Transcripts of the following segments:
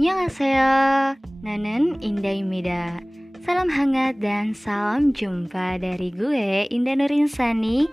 Annyeonghaseyo, Nanen Indah Mida Salam hangat dan salam jumpa dari gue Indah Nurinsani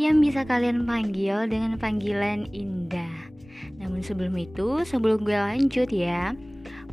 Yang bisa kalian panggil dengan panggilan Indah. Namun sebelum itu, sebelum gue lanjut ya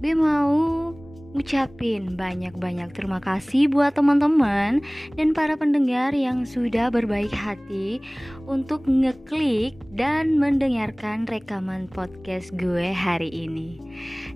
Gue mau ucapin banyak-banyak terima kasih buat teman-teman dan para pendengar yang sudah berbaik hati untuk ngeklik dan mendengarkan rekaman podcast gue hari ini.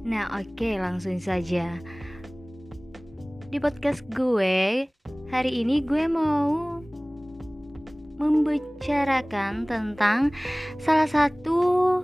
Nah, oke, okay, langsung saja. Di podcast gue hari ini gue mau membicarakan tentang salah satu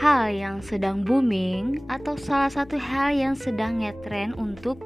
hal yang sedang booming atau salah satu hal yang sedang ngetren untuk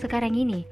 sekarang ini.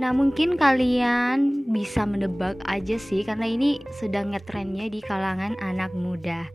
Nah, mungkin kalian bisa menebak aja sih karena ini sedang ngetrennya di kalangan anak muda.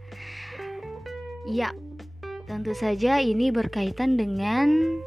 Ya, tentu saja ini berkaitan dengan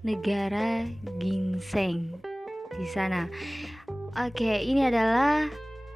negara ginseng di sana. Oke, ini adalah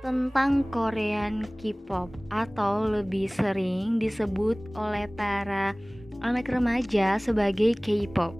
tentang Korean K-pop atau lebih sering disebut oleh para anak remaja sebagai K-pop.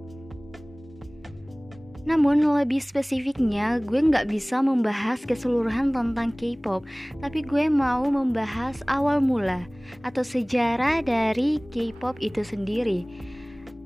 Namun lebih spesifiknya gue nggak bisa membahas keseluruhan tentang K-pop Tapi gue mau membahas awal mula atau sejarah dari K-pop itu sendiri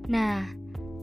Nah,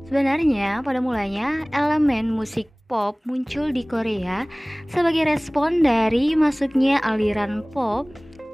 sebenarnya pada mulanya elemen musik pop muncul di Korea sebagai respon dari masuknya aliran pop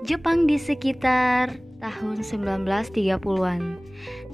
Jepang di sekitar tahun 1930-an.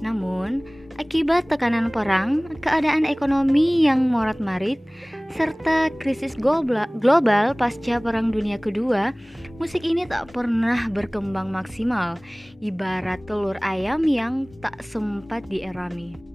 Namun, akibat tekanan perang, keadaan ekonomi yang morat-marit, serta krisis global pasca Perang Dunia Kedua, musik ini tak pernah berkembang maksimal, ibarat telur ayam yang tak sempat dierami.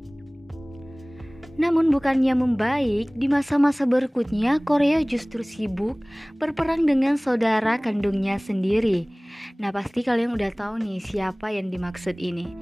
Namun bukannya membaik, di masa-masa berikutnya Korea justru sibuk berperang dengan saudara kandungnya sendiri. Nah pasti kalian udah tahu nih siapa yang dimaksud ini.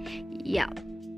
Ya,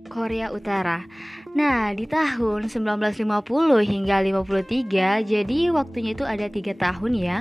Korea Utara. Nah, di tahun 1950 hingga 53, jadi waktunya itu ada tiga tahun ya.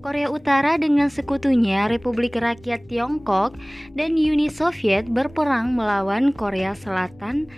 Korea Utara dengan sekutunya Republik Rakyat Tiongkok dan Uni Soviet berperang melawan Korea Selatan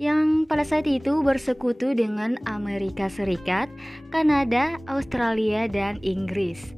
yang pada saat itu bersekutu dengan Amerika Serikat, Kanada, Australia, dan Inggris.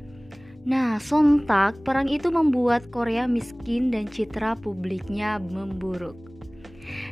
Nah, sontak perang itu membuat Korea miskin dan citra publiknya memburuk.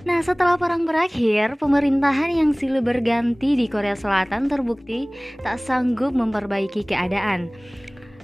Nah, setelah perang berakhir, pemerintahan yang silih berganti di Korea Selatan terbukti tak sanggup memperbaiki keadaan.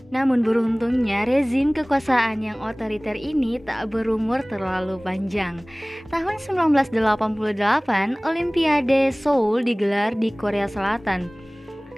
Namun beruntungnya rezim kekuasaan yang otoriter ini tak berumur terlalu panjang. Tahun 1988, Olimpiade Seoul digelar di Korea Selatan.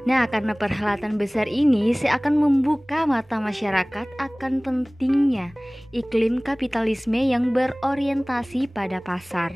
Nah, karena perhelatan besar ini seakan membuka mata masyarakat akan pentingnya iklim kapitalisme yang berorientasi pada pasar.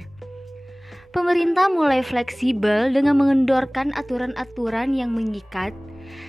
Pemerintah mulai fleksibel dengan mengendorkan aturan-aturan yang mengikat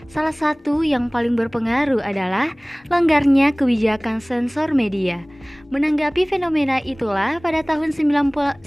Salah satu yang paling berpengaruh adalah longgarnya kebijakan sensor media. Menanggapi fenomena itulah pada tahun 1989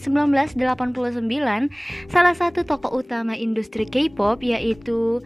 salah satu tokoh utama industri K-pop yaitu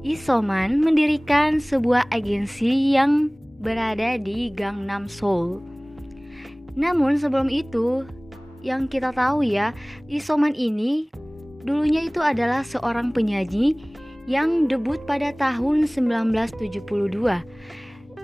Isoman mendirikan sebuah agensi yang berada di Gangnam Seoul. Namun sebelum itu yang kita tahu ya, Isoman ini dulunya itu adalah seorang penyanyi yang debut pada tahun 1972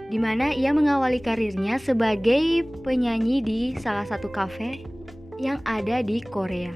di mana ia mengawali karirnya sebagai penyanyi di salah satu kafe yang ada di Korea.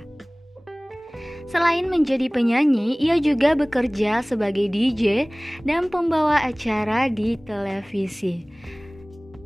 Selain menjadi penyanyi, ia juga bekerja sebagai DJ dan pembawa acara di televisi.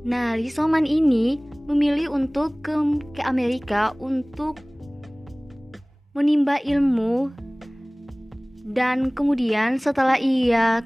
Nah, Lee Soman ini memilih untuk ke, ke Amerika untuk menimba ilmu dan kemudian setelah ia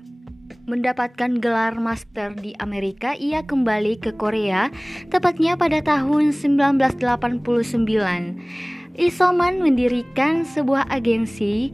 mendapatkan gelar master di Amerika, ia kembali ke Korea, tepatnya pada tahun 1989. Isoman mendirikan sebuah agensi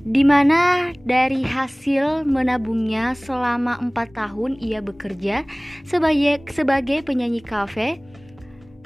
di mana dari hasil menabungnya selama empat tahun ia bekerja sebagai sebagai penyanyi kafe,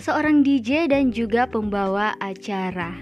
seorang DJ dan juga pembawa acara.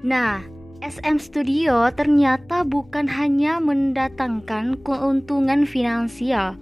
Nah, SM Studio ternyata bukan hanya mendatangkan keuntungan finansial.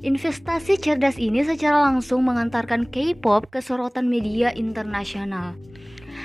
Investasi cerdas ini secara langsung mengantarkan K-pop ke sorotan media internasional.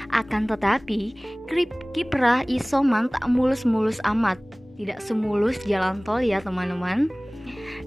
Akan tetapi, kiprah isoman tak mulus-mulus amat. Tidak semulus jalan tol ya teman-teman.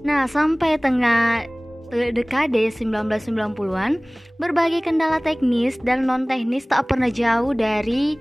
Nah, sampai tengah dekade 1990-an, berbagai kendala teknis dan non-teknis tak pernah jauh dari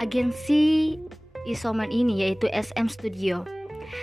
agensi isoman ini yaitu SM Studio.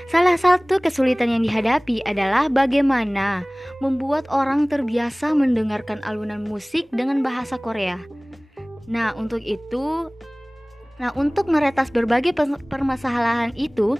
Salah satu kesulitan yang dihadapi adalah bagaimana membuat orang terbiasa mendengarkan alunan musik dengan bahasa Korea. Nah, untuk itu, nah untuk meretas berbagai permasalahan itu,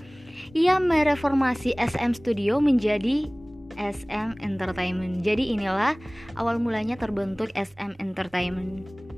ia mereformasi SM Studio menjadi SM Entertainment. Jadi inilah awal mulanya terbentuk SM Entertainment.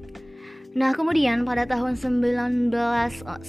Nah, kemudian pada tahun 1992,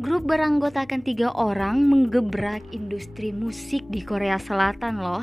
grup beranggotakan tiga orang menggebrak industri musik di Korea Selatan loh.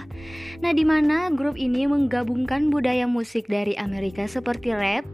Nah, di mana grup ini menggabungkan budaya musik dari Amerika seperti rap,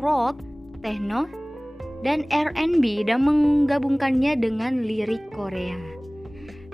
rock, techno, dan R&B dan menggabungkannya dengan lirik Korea.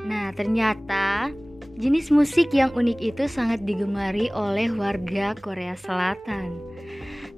Nah, ternyata Jenis musik yang unik itu sangat digemari oleh warga Korea Selatan.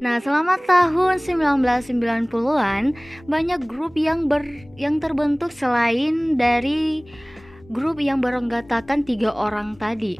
Nah, selama tahun 1990-an banyak grup yang ber yang terbentuk selain dari grup yang beranggotakan tiga orang tadi,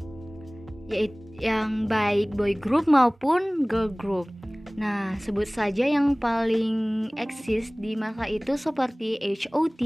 yaitu yang baik boy group maupun girl group. Nah, sebut saja yang paling eksis di masa itu seperti HOT,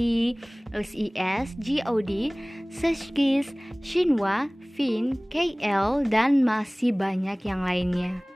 SES, GOD, Seshkis, Shinwa, Fin, KL, dan masih banyak yang lainnya.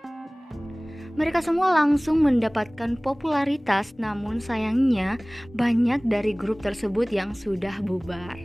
Mereka semua langsung mendapatkan popularitas, namun sayangnya banyak dari grup tersebut yang sudah bubar.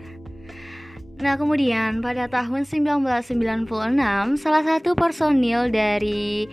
Nah, kemudian pada tahun 1996, salah satu personil dari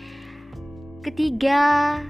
ketiga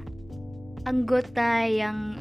anggota yang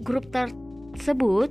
grup tersebut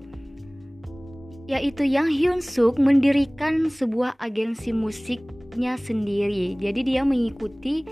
yaitu Yang Hyun Suk mendirikan sebuah agensi musiknya sendiri. Jadi dia mengikuti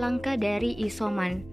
langkah dari Isoman.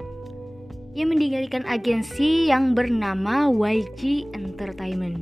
Ia mendirikan agensi yang bernama YG Entertainment.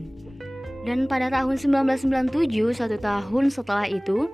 Dan pada tahun 1997, satu tahun setelah itu,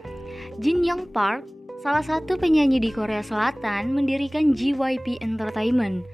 Jin Young Park salah satu penyanyi di Korea Selatan mendirikan JYP Entertainment.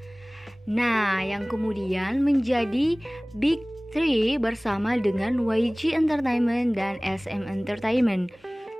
Nah, yang kemudian menjadi Big Three bersama dengan YG Entertainment dan SM Entertainment.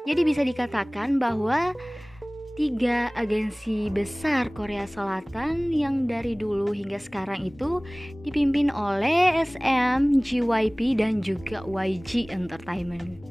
Jadi bisa dikatakan bahwa tiga agensi besar Korea Selatan yang dari dulu hingga sekarang itu dipimpin oleh SM, JYP, dan juga YG Entertainment.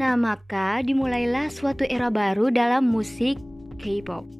Nah, maka dimulailah suatu era baru dalam musik K-pop.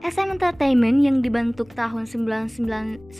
SM Entertainment yang dibentuk tahun 1996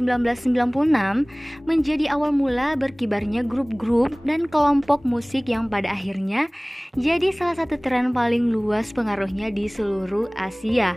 menjadi awal mula berkibarnya grup-grup dan kelompok musik yang pada akhirnya jadi salah satu tren paling luas pengaruhnya di seluruh Asia.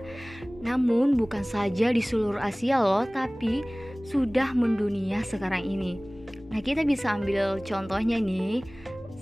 Namun bukan saja di seluruh Asia loh, tapi sudah mendunia sekarang ini. Nah, kita bisa ambil contohnya nih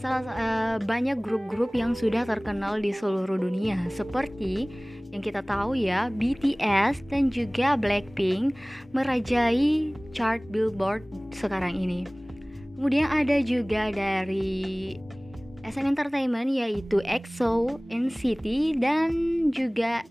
uh, banyak grup-grup yang sudah terkenal di seluruh dunia seperti yang kita tahu ya BTS dan juga Blackpink merajai chart Billboard sekarang ini. Kemudian ada juga dari SM Entertainment yaitu EXO, NCT dan juga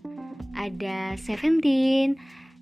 ada Seventeen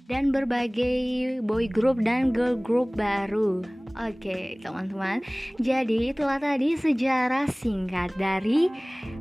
dan berbagai boy group dan girl group baru. Oke, teman-teman. Jadi itulah tadi sejarah singkat dari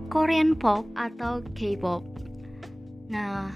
Korean pop atau K-pop. Nah,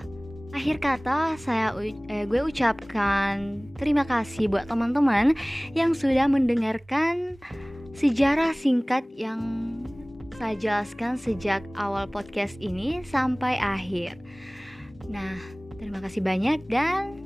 akhir kata saya eh, gue ucapkan terima kasih buat teman-teman yang sudah mendengarkan sejarah singkat yang saya jelaskan sejak awal podcast ini sampai akhir. Nah, terima kasih banyak dan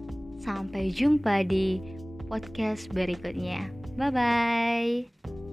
Sampai jumpa di podcast berikutnya. Bye bye.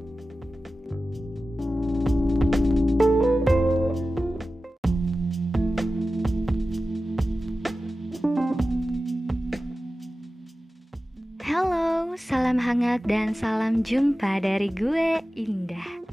Hangat dan salam jumpa dari gue Indah.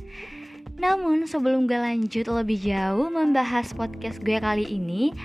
Namun sebelum gue lanjut lebih jauh membahas podcast gue kali ini,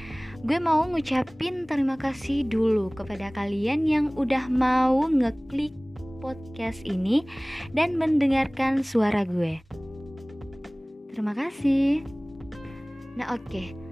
gue mau ngucapin terima kasih dulu kepada kalian yang udah mau ngeklik podcast ini dan mendengarkan suara gue. Terima kasih. Nah, oke. Okay.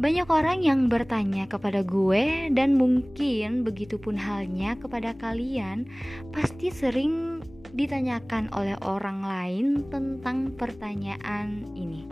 Banyak orang yang bertanya kepada gue dan mungkin begitupun halnya kepada kalian pasti sering ditanyakan oleh orang lain tentang pertanyaan ini.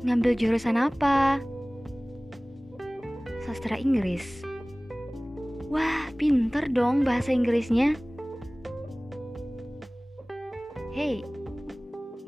Ngambil jurusan apa? Sastra Inggris. Wah, pinter dong bahasa Inggrisnya. Hei,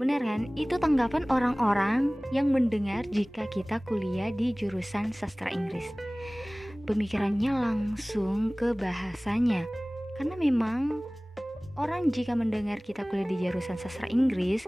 Bener kan? Itu tanggapan orang-orang yang mendengar jika kita kuliah di jurusan sastra Inggris. Pemikirannya langsung ke bahasanya. Karena memang orang jika mendengar kita kuliah di jurusan sastra Inggris,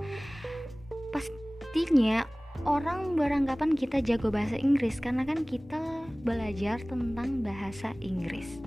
pastinya orang beranggapan kita jago bahasa Inggris karena kan kita belajar tentang bahasa Inggris.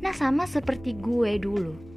Nah, sama seperti gue dulu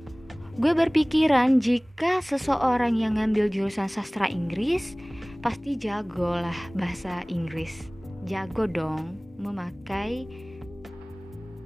Gue berpikiran jika seseorang yang ngambil jurusan sastra Inggris pasti jago lah bahasa Inggris. Jago dong memakai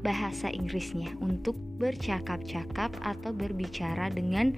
bahasa Inggrisnya untuk bercakap-cakap atau berbicara dengan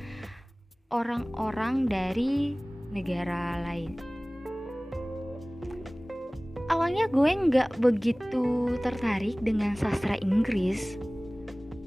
orang-orang dari negara lain. Awalnya gue nggak begitu tertarik dengan sastra Inggris.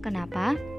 Kenapa?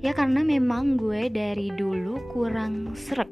Ya karena memang gue dari dulu kurang seret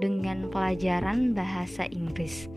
dengan pelajaran bahasa Inggris.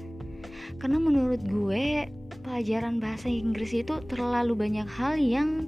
Karena menurut gue pelajaran bahasa Inggris itu terlalu banyak hal yang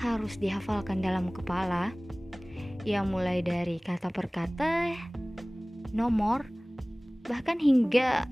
harus dihafalkan dalam kepala. Ya mulai dari kata per kata, nomor, bahkan hingga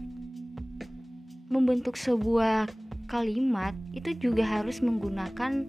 membentuk sebuah kalimat itu juga harus menggunakan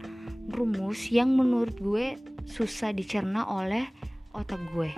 rumus yang menurut gue susah dicerna oleh otak gue.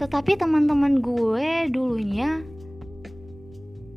Tetapi teman-teman gue dulunya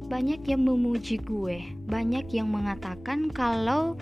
banyak yang memuji gue, banyak yang mengatakan kalau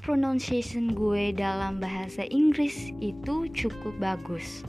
pronunciation gue dalam bahasa Inggris itu cukup bagus.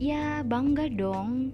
Ya bangga dong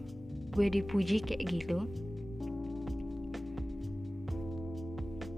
gue dipuji kayak gitu.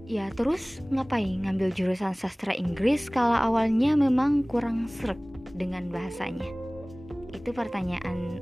Ya terus ngapain ngambil jurusan sastra Inggris kalau awalnya memang kurang seret dengan bahasanya? Itu pertanyaan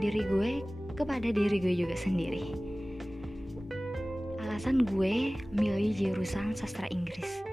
diri gue kepada diri gue juga sendiri. Alasan gue milih jurusan sastra Inggris.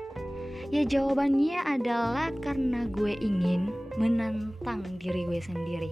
Ya jawabannya adalah karena gue ingin menantang diri gue sendiri.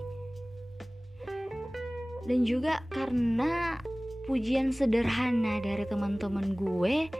Dan juga karena pujian sederhana dari teman-teman gue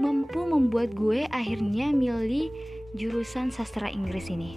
mampu membuat gue akhirnya milih jurusan sastra Inggris ini.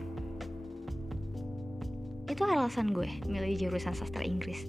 Itu alasan gue milih jurusan sastra Inggris.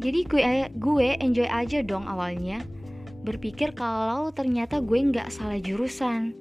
Jadi gue gue enjoy aja dong awalnya berpikir kalau ternyata gue nggak salah jurusan.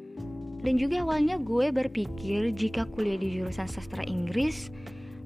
Dan juga awalnya gue berpikir jika kuliah di jurusan sastra Inggris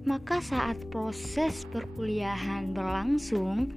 maka saat proses perkuliahan berlangsung,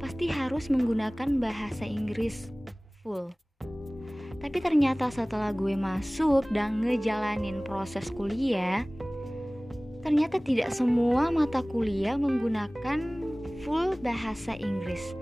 pasti harus menggunakan bahasa Inggris full. Tapi ternyata setelah gue masuk dan ngejalanin proses kuliah, ternyata tidak semua mata kuliah menggunakan full bahasa Inggris.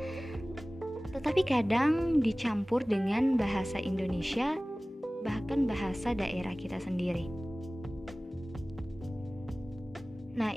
Tetapi kadang dicampur dengan bahasa Indonesia, bahkan bahasa daerah kita sendiri. Nah,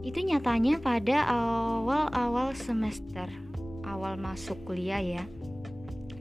itu nyatanya pada awal-awal semester, awal masuk kuliah ya.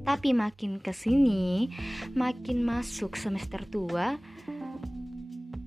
Tapi makin ke sini, makin masuk semester tua,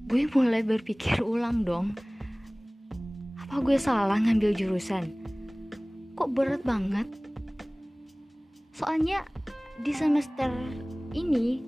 gue mulai berpikir ulang dong. Apa gue salah ngambil jurusan? Kok berat banget? Soalnya di semester ini,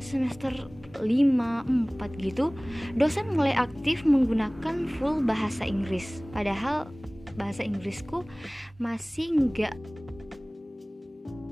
semester 5, 4 gitu dosen mulai aktif menggunakan full bahasa Inggris. Padahal bahasa Inggrisku masih nggak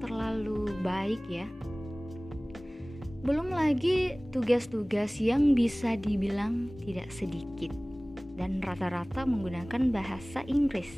terlalu baik ya. Belum lagi tugas-tugas yang bisa dibilang tidak sedikit dan rata-rata menggunakan bahasa Inggris.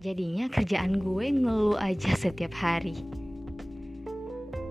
Jadinya kerjaan gue ngeluh aja setiap hari.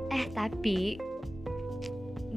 Eh tapi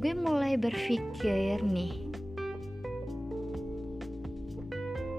gue mulai berpikir nih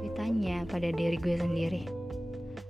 ditanya pada diri gue sendiri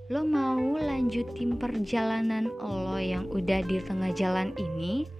lo mau lanjutin perjalanan lo yang udah di tengah jalan ini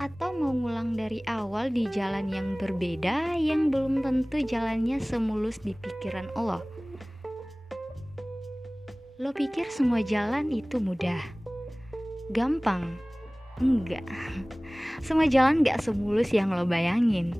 atau mau ngulang dari awal di jalan yang berbeda yang belum tentu jalannya semulus di pikiran lo Lo pikir semua jalan itu mudah? Gampang? Enggak. Semua jalan gak semulus yang lo bayangin.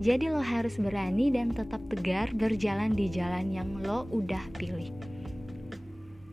Jadi lo harus berani dan tetap tegar berjalan di jalan yang lo udah pilih.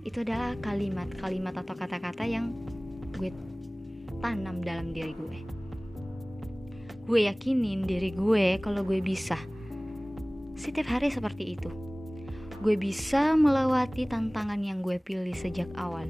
Itu adalah kalimat-kalimat atau kata-kata yang gue tanam dalam diri gue. Gue yakinin diri gue kalau gue bisa. Setiap hari seperti itu gue bisa melewati tantangan yang gue pilih sejak awal.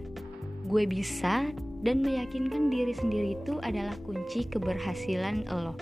Gue bisa dan meyakinkan diri sendiri itu adalah kunci keberhasilan lo.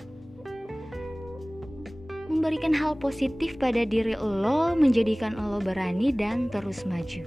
Memberikan hal positif pada diri lo menjadikan lo berani dan terus maju.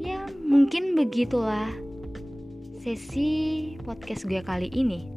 Ya, mungkin begitulah sesi podcast gue kali ini.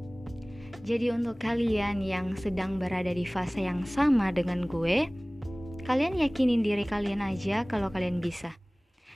Jadi untuk kalian yang sedang berada di fase yang sama dengan gue, Kalian yakinin diri kalian aja kalau kalian bisa.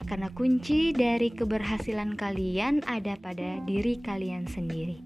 Karena kunci dari keberhasilan kalian ada pada diri kalian sendiri.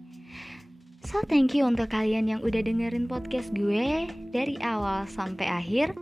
So thank you untuk kalian yang udah dengerin podcast gue dari awal sampai akhir.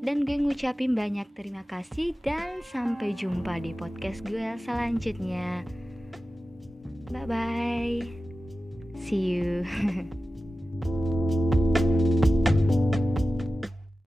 Dan gue ngucapin banyak terima kasih dan sampai jumpa di podcast gue selanjutnya. Bye bye. See you.